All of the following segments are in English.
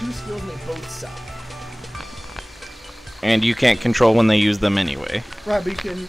two skills and they both suck. And you can't control when they use them anyway. Right, but you can.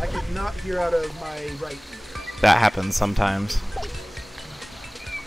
I not hear out of my right ear. That happens sometimes.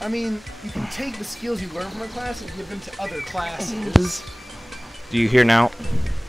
I mean, you can take the skills you learn from a class and give them to other classes. Do you hear now?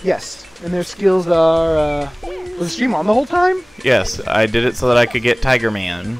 Yes, and their skills are. Uh, was the stream on the whole time? Yes, I did it so that I could get Tiger Man.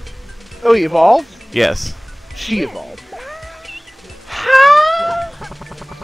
Oh, he evolved. Yes. She evolved.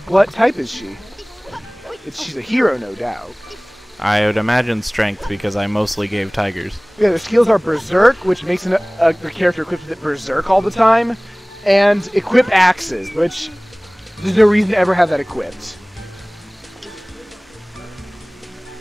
What type is she? It's, she's a hero, no doubt. I would imagine strength because I mostly gave tigers. Yeah, the skills are Berserk, which makes an, a, a character equipped with Berserk all the time, and equip axes, which there's no reason to ever have that equipped.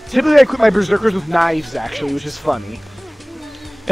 Typically, I equip my Berserkers with knives, actually, which is funny.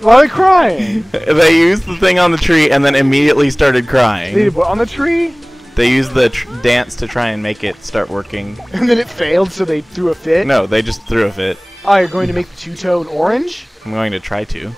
Why are they crying? they used the thing on the tree and then immediately started They crying. did what on the tree? They used the tr- dance to try and make it start working. And then it failed, so they threw a fit. No, they just threw a fit. Oh, you're going to make the two-tone orange? I'm going to try to.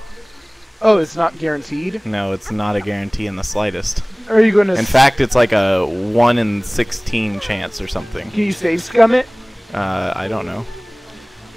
Oh, it's not guaranteed. No, it's not a guarantee in the slightest. Are you going to? In fact, it's like a 1 in 16 chance or something. can you save scum it? Uh, I don't know.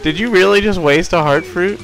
Did you really just waste a heart fruit?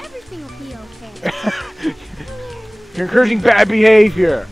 Everything will be okay. You're encouraging bad behavior.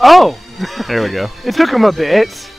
Oh, There we go. it took him a bit.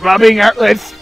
Rubbing outlets.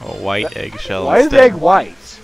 A white eggshell. Why is the egg white?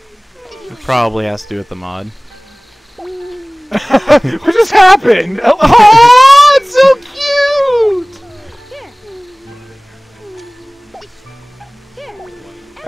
It probably has to do with the mod. what just happened? Oh,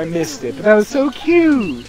I missed it, but that was so cute.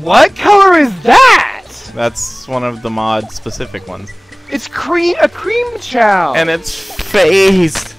What color is that? That's one of the mod specific ones. It's cream, a cream Chao. And its phased!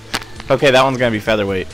Okay, that one's gonna be featherweight.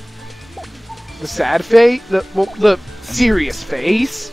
the sad face, the well, the serious face.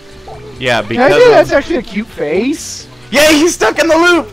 Yeah, Can I because say that's actually a cute face? yeah, he's stuck in the loop.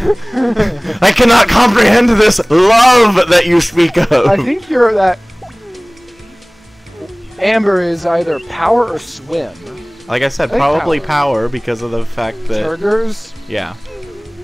I cannot comprehend this love that you speak of. I think you're that. Amber is either power or swim. like I said, I probably power. power because of the fact that Turgors. yeah,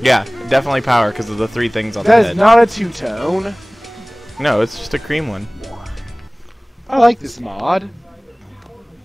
yeah, definitely power because of the three things on That the is head. not a two tone. no, it's just a cream one I like this mod.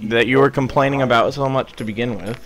that you were complaining about so much to begin with.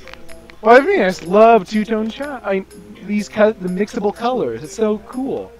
Well, I mean, I just love two tone shot. I mean, these co- the mixable colors. It's so cool.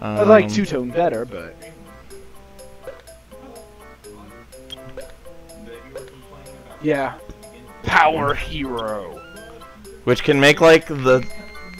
I like Um, two tone better, but yeah. Power hero. which can make like the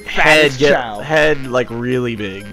head get Chao. head like really big.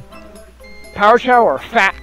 Power Chao or fat.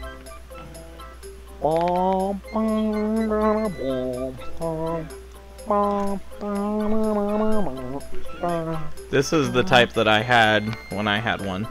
This is the type that I had when I had one.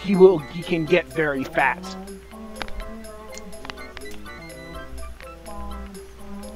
He will. He can get very fat.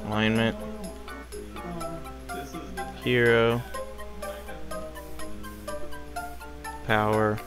Alignment. Hero. Power.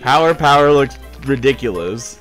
Power, power looks ridiculous.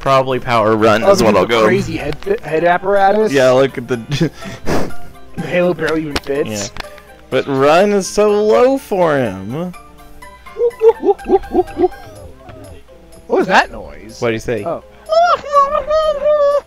Probably power run Oh, is what I'll go. Crazy head head apparatus. Yeah, look at the. The Halo barely even fits. yeah. But run is so low for him. What was that noise? What do you say? Oh.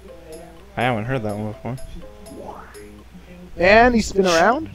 I haven't heard that one before. And he spin around.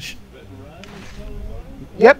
Yep.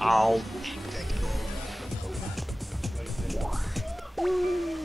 Oh,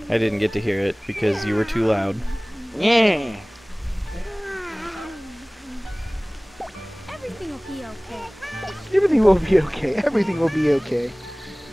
I didn't get to hear it because you were too loud. Yeah. Everything will be okay. Everything will be okay. Everything will be okay.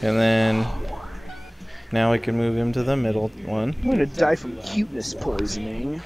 And then now we can move him to the middle one. I'm gonna die from cuteness poisoning.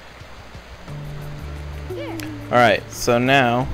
All right, so now,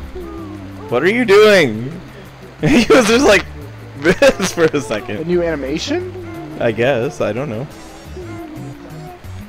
what are you doing? he was just like this for a second. A new animation? I guess I don't know.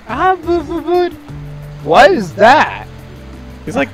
Ah, bu- bu- bu- What is that? He's like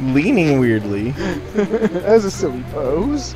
leaning weirdly. that was a silly pose.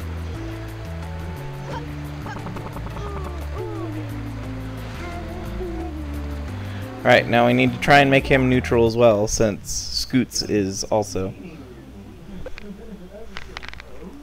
Alright, now we need to try and make him neutral as well, since Scoots is also.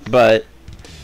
But,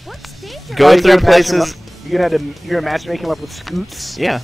What stage are Go Oh, through gonna match him places- up- You're gonna have to. You're gonna matchmake him up with Scoots. yeah.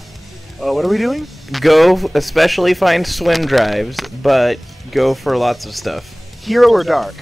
Oh, what are we doing? Go, especially find swim drives, but go for lots of stuff. Hero or Dark?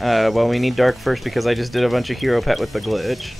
Uh, well, we need Dark first because I just did a bunch of Hero Pet with the glitch.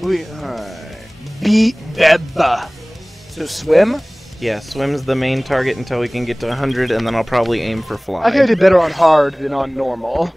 We. Alright. Beat Beba. So swim. Yeah, swim's the main target until we can get to 100, and then I'll probably aim for fly. I think I did better on hard than on normal.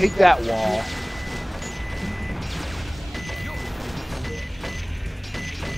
Take that wall.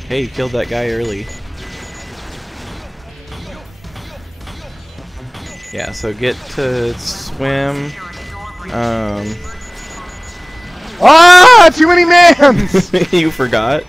Hey, you killed that guy early. Yeah, so get to swim. Security door breach. Um, Ah! Too many mans! you forgot.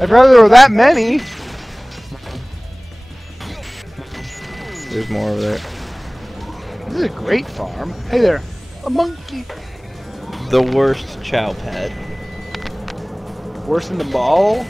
I'd rather there were that many. There's more over there. This is a great farm. Hey there. A monkey. The worst Chao Pet. Worse than the mole?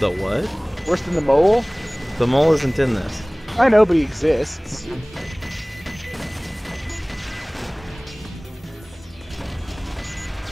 The what? Worse than the mole? The mole isn't in this. I know, but he exists.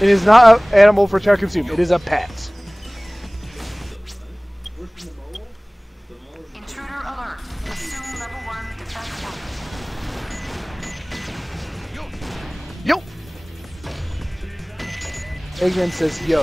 It is not an animal for child consume. It is a pet. Eggman says yo.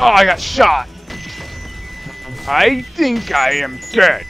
Oh, I got shot. I think I am dead.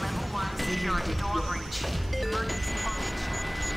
Level one security door breach. Emergency formation.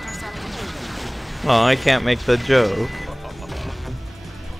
Intercepted. Oh, I can't make the joke.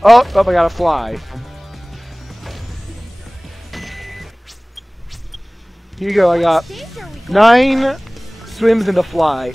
Oh, oh, I gotta fly. Here you go. I got stage are we going? nine swims into fly.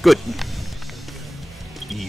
Good.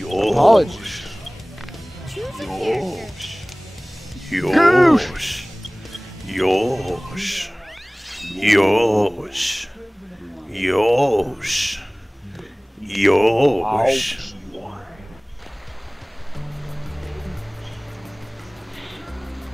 Apologies. Choose a character. Yosh. Yosh. Yosh. Yosh. Yosh.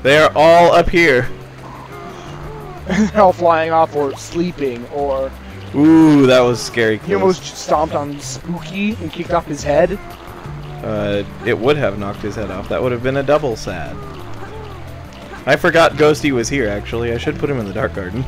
They are all up here. All flying off or sleeping or Ooh, that was scary. he almost stomped on Spooky and kicked off his head. Uh, it would have knocked his head off. That would have been a double sad. I forgot Ghosty was here. Actually, I should put him in the Dark Garden.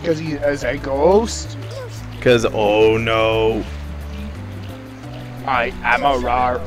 Because he is a ghost. Cause oh no, I am a rar.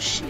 Yoshi.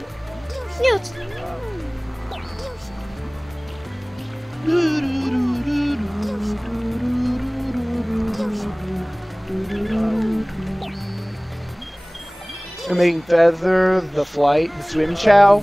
We're making Feather, the flight, the swim Chao.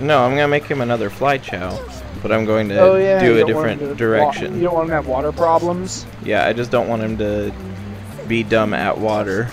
no! I'm gonna make him another Fly Chao, but I'm going to oh yeah. do a don't want him different to direction. you don't want him to have water problems. Yeah, I just don't want him to be dumb at water.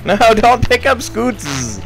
No, don't pick up Scoots.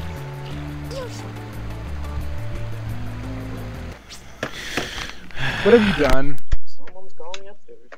What have you done? Someone's calling upstairs.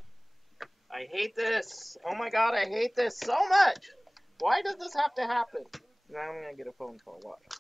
I hate this. Oh my god, I hate this so much. Why does this have to happen? Now I'm gonna get a phone call. Watch.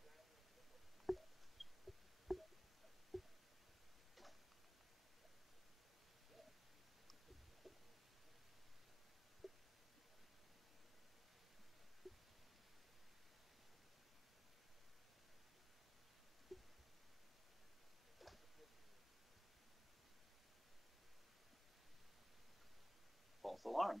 False alarm.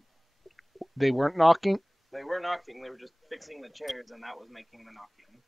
They weren't knocking. They were knocking. They were just fixing the chairs, and that was making the knocking.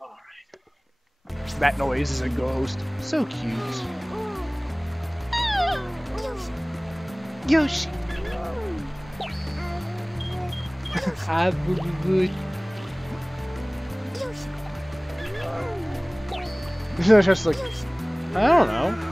All right. That noise is a ghost. So cute. Yoshi. Ah, boo boo boo. It's just like, I don't know.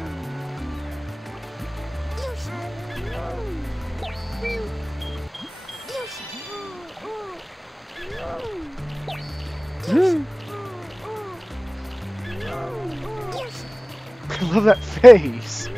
That face.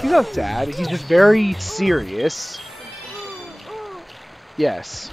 He's not sad. He's just very serious. Yes.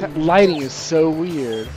That lighting is so weird.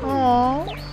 Why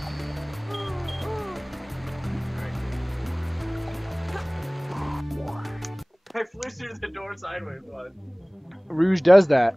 I flew through the door sideways once. Rouge does that.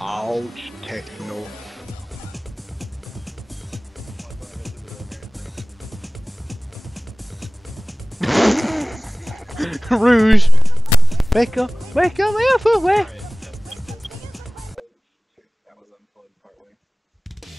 Ouch, techno. Rouge. Wake up, wake up, wake up, wake That was unplugged partway.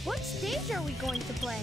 What stage are we going to play?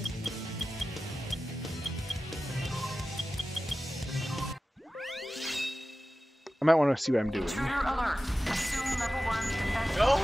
I might want to see what I'm doing. Intruder alert. Assume level one defense. Go!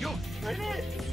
You Bridget! What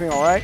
Everything alright?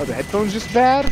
Oh, the headphones just bad?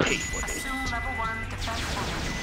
Intruder alert. Assume level one defense formation.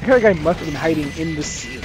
I feel like I must have been hiding in the ceiling.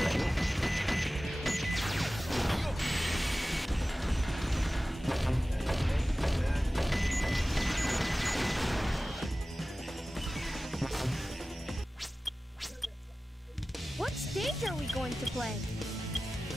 What stage are we going to play?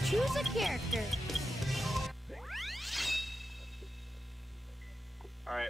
Choose a character.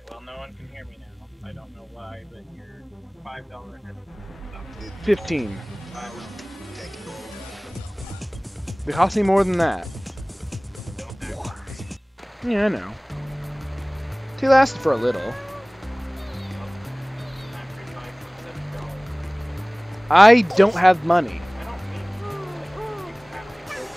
Alright, well, no one can hear me now. I don't know why, but your $5 head. 15. $5. They cost me more than that. Yeah, I know. They lasted for a little. I don't have money.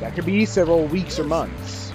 That could be several weeks or months.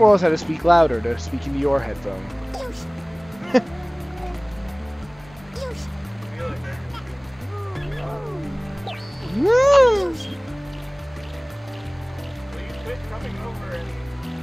Or else I had to speak louder to speak into your headphone. Woo! Will you quit coming over and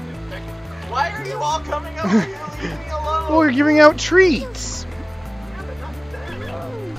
infecting? Why are you all coming over here? Leave me alone. Oh, you're giving out treats! Yeah, but not them.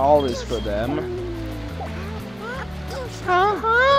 All is for them. Uh-huh.